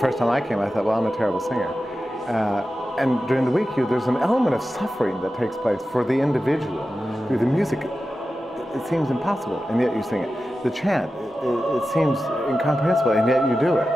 first time I came, I thought, well, I'm a terrible singer. Uh, and during the week, you, there's an element of suffering that takes place for the individual mm. the music. It, it, seems impossible, and yet you sing it. The chant, it, it seems incomprehensible, and yet you do it.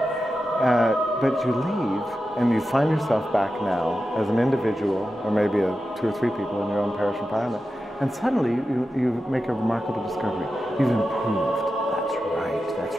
Uh, but you leave, and you find yourself back now as an individual, or maybe a, two or three people in your own parish environment, and suddenly you, you make a remarkable discovery. You've improved.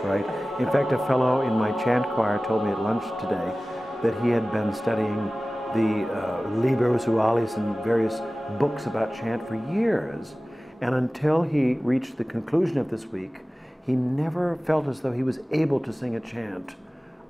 Right. In fact, a fellow in my chant choir told me at lunch today that he had been studying the uh, Liber Usualis and various books about chant for years. And until he reached the conclusion of this week, he never felt as though he was able to sing a chant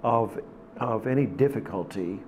of, of any difficulty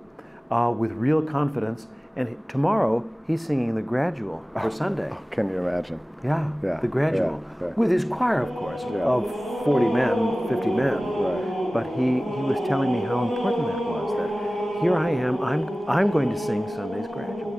uh, with real confidence and tomorrow he's singing the gradual for Sunday. Oh, can you imagine? Yeah, yeah the gradual yeah, yeah. with his choir, of course, of 40 men, 50 men. Right. But he, he was telling me how important that was. That here I am, I'm I'm going to sing Sunday's gradual.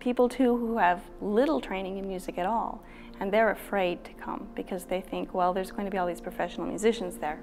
People too who have little training in music at all, and they're afraid to come because they think, well, there's going to be all these professional musicians there.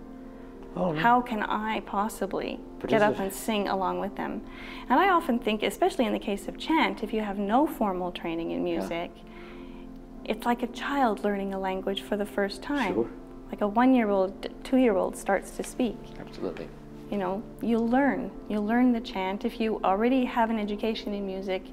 Oh, How can I possibly get up and sing along with them? And I often think, especially in the case of chant, if you have no formal training in music, yeah. it's like a child learning a language for the first time. Sure. Like a one-year-old, two-year-old starts to speak. Absolutely. You know, you learn. You learn the chant. If you already have an education in music,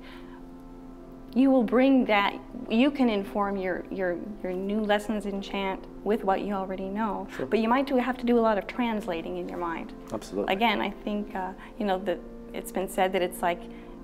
you will bring that, you can inform your, your, your new lessons in chant with what you already know. Sure. But you might do, have to do a lot of translating in your mind. Absolutely. Again, I think, uh, you know, that it's been said that it's like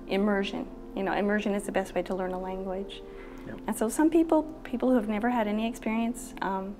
immersion. You know, immersion is the best way to learn a language. Yep. And so some people, people who have never had any experience, um,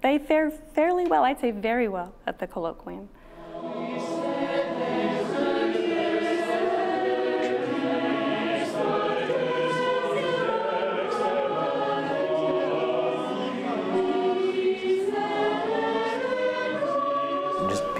they fare fairly well, I'd say very well, at the colloquium.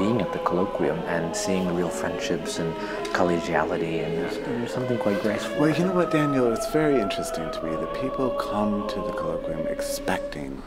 Being at the colloquium and seeing real friendships and collegiality, and there's, there's, something quite graceful. Well, you know what, Daniel? It's very interesting to me that people come to the colloquium expecting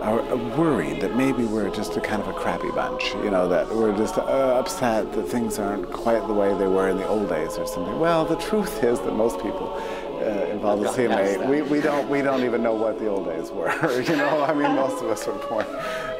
are worried that maybe we're just a kind of a crappy bunch, you know, that we're just uh, upset that things aren't quite the way they were in the old days or something. Well, the truth is that most people uh, involved in CMA, we, we don't we don't even know what the old days were. you know, I mean, most of us were born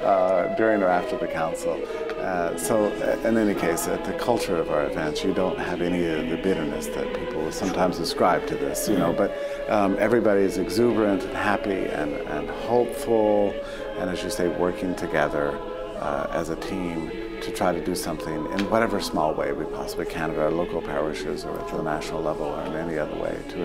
uh, during or after the council. Uh, so, uh, in any case, at the culture of our events, you don't have any of the bitterness that people sometimes ascribe to this, you know. But um, everybody is exuberant and happy and, and hopeful, and as you say, working together uh, as a team to try to do something in whatever small way we possibly can at our local parishes or at the national level or in any other way to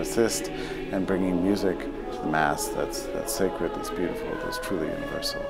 assist in bringing music to the Mass that's, that's sacred, that's beautiful, that's truly universal.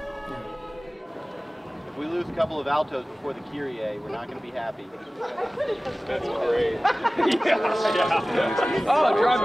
If we lose a couple of altos before the Kyrie, we're not going to be happy. That's great. yeah, yeah. Oh, drive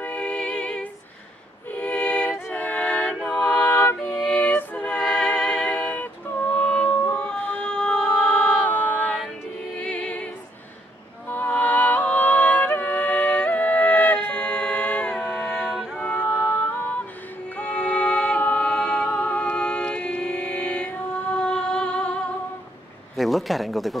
look at it and go, they go,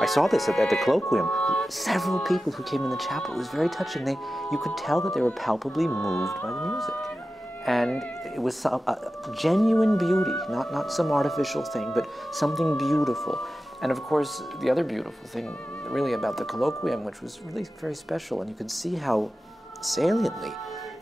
I saw this at, at, the colloquium. Several people who came in the chapel, it was very touching. They, you could tell that they were palpably moved by the music. And it was a, a genuine beauty, not, not some artificial thing, but something beautiful. And of course, the other beautiful thing really about the colloquium, which was really very special, and you could see how saliently,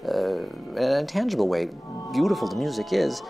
uh, in an intangible way, beautiful the music is,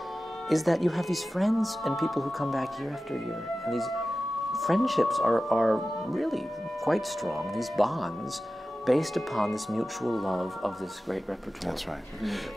is that you have these friends and people who come back year after year, and these friendships are, are really quite strong, these bonds based upon this mutual love of this great repertoire. That's right.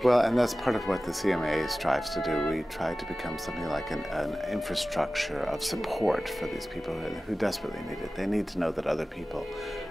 Well, and that's part of what the CMA strives to do. We try to become something like an, an infrastructure of support for these people who, who, desperately need it. They need to know that other people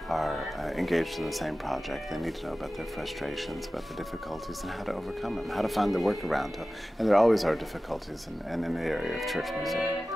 are uh, engaged in the same project. They need to know about their frustrations, about the difficulties, and how to overcome them, how to find the workaround. And there always are difficulties in, in, in the area of church music.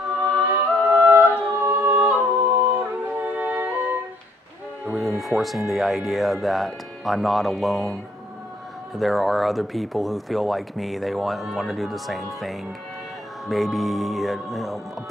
Reinforcing the idea that I'm not alone there are other people who feel like me. They want want to do the same thing. Maybe you know,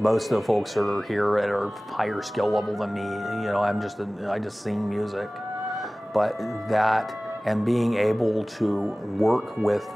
most of the folks that are here at a higher skill level than me. You know, I'm just a, I just sing music, but that and being able to work with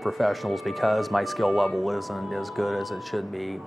professionals because my skill level isn't as good as it should be,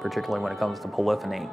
particularly when it comes to polyphony.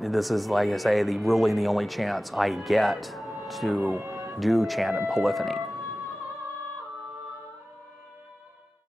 This is, like I say, the really the only chance I get to do chant and polyphony.